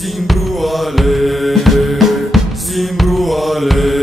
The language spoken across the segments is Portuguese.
Simbruale, Simbruale.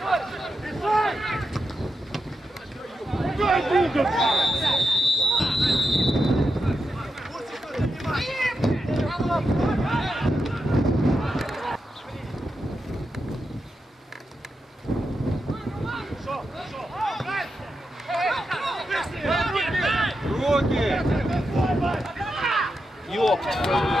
Ёпт твою.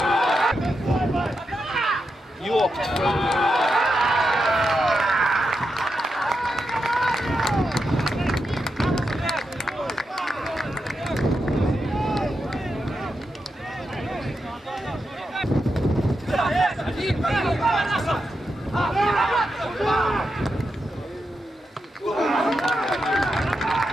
Ёпт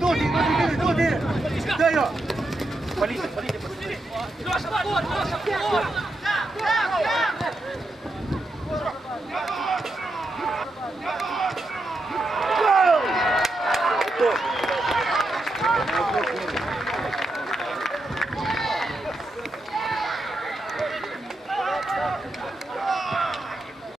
tutti, tutti, tutti, tutti! Daiò! Palite, palite!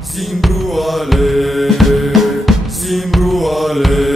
Simbruale, simbruale